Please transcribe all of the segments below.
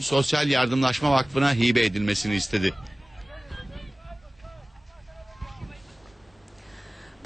Sosyal Yardımlaşma Vakfı'na hibe edilmesini istedi.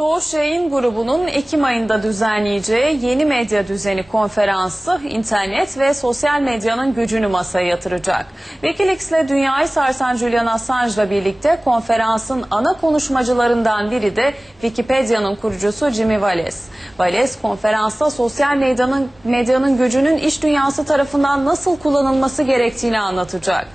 Doğuş Yayın Grubu'nun Ekim ayında düzenleyeceği yeni medya düzeni konferansı internet ve sosyal medyanın gücünü masaya yatıracak. Wikileaks'le dünyayı sarsan Julian Assange'la birlikte konferansın ana konuşmacılarından biri de Wikipedia'nın kurucusu Jimmy Wales. Wales konferansta sosyal medyanın, medyanın gücünün iş dünyası tarafından nasıl kullanılması gerektiğini anlatacak.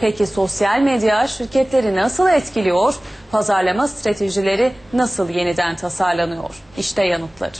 Peki sosyal medya şirketleri nasıl etkiliyor? Pazarlama stratejileri nasıl yeniden tasarlanıyor? İşte yanıtları.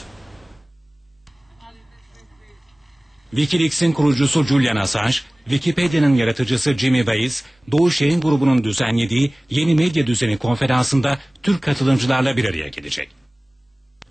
Wikileaks'in kurucusu Julian Assange, Wikipedia'nın yaratıcısı Jimmy Wales, Doğuş Yayın Grubu'nun düzenlediği Yeni Medya Düzeni konferansında Türk katılımcılarla bir araya gelecek.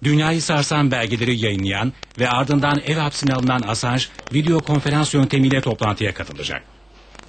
Dünyayı sarsan belgeleri yayınlayan ve ardından ev hapsine alınan Assange, video konferans yöntemiyle toplantıya katılacak.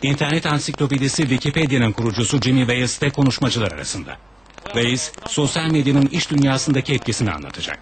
İnternet ansiklopedisi Wikipedia'nın kurucusu Jimmy Wales de konuşmacılar arasında. Wales, sosyal medyanın iş dünyasındaki etkisini anlatacak.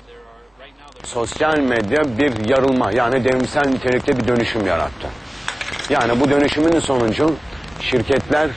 sosyal medya bir yarılma yani devrimsel nitelikte bir dönüşüm yarattı. Yani bu dönüşümün sonucu şirketler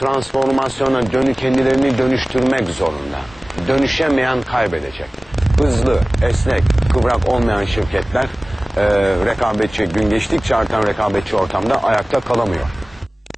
transformasyona dönü kendilerini dönüştürmek zorunda. Dönüşemeyen kaybedecek. Hızlı, esnek, kıvrak olmayan şirketler e, rekabetçi, gün geçtikçe artan rekabetçi ortamda ayakta kalamıyor.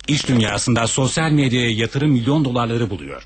İş dünyasında sosyal medyaya yatırım milyon dolarları buluyor.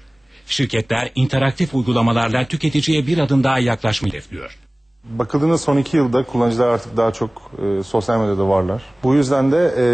Şirketler interaktif uygulamalarla tüketiciye bir adım daha yaklaşmayı hedefliyor. Bakıldığında son iki yılda kullanıcılar artık daha çok e, sosyal medyada varlar. Bu yüzden de e,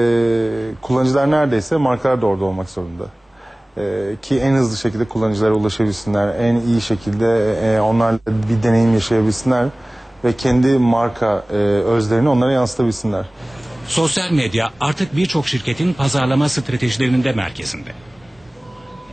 kullanıcılar neredeyse markalar da orada olmak zorunda. E, ki en hızlı şekilde kullanıcılara ulaşabilsinler, en iyi şekilde e, onlarla bir deneyim yaşayabilsinler ve kendi marka e, özlerini onlara yansıtabilsinler. Sosyal medya artık birçok şirketin pazarlama stratejilerinin de merkezinde.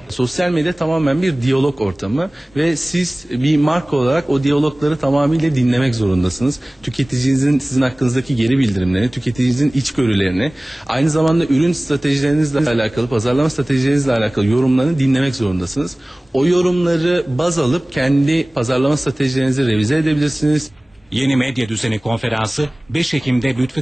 Sosyal medya tamamen bir diyalog ortamı ve siz bir marka olarak o diyalogları tamamıyla dinlemek zorundasınız. Tüketicinizin sizin hakkınızdaki geri bildirimlerini, tüketicinizin içgörülerini, aynı zamanda ürün stratejilerinizle alakalı, pazarlama stratejilerinizle alakalı yorumlarını dinlemek zorundasınız. O yorumları baz alıp kendi pazarlama stratejilerinizi revize edebilirsiniz. Yeni Medya Düzeni konferansı 5 Ekim'de Lütfi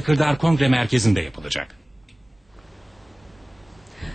Kırdar Kongre Merkezi'nde yapılacak.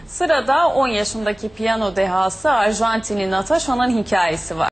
Sırada 10 yaşındaki piyano dehası Arjantinli Natasha'nın hikayesi var.